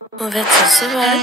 Och vet du så väl?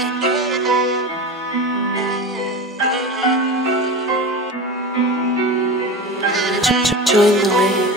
Join the wave.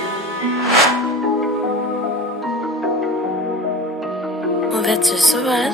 Och vet du så väl?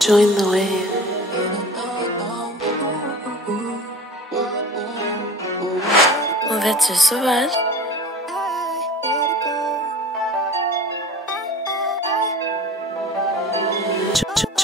Join the wave. Och vet du så väl?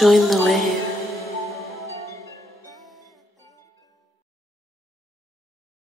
Join the wave.